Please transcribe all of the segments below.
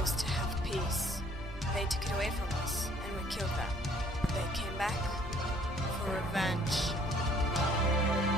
used to have peace. They took it away from us, and we killed them. But they came back for revenge.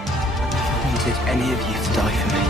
I wanted any of you to die for me.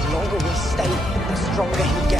The longer we stay the stronger he gets.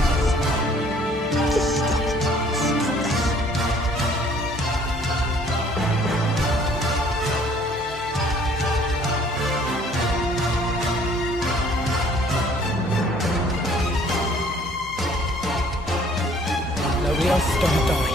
Else is gonna die.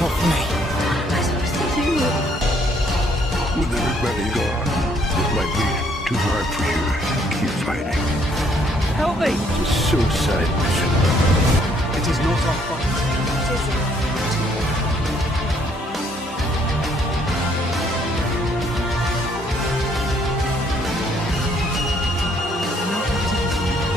Not for me. With everybody gone, it might be too hard for you to keep fighting. Help me! It's a suicide mission.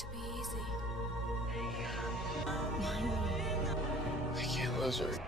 To be easy. I can't lose her. Is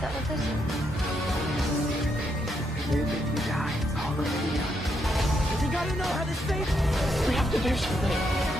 that what this? If you gotta know how this feels, we have to do something.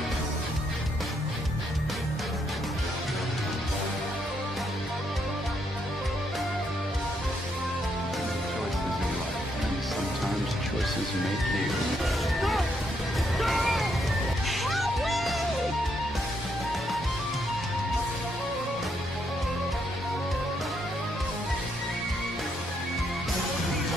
Choices make you.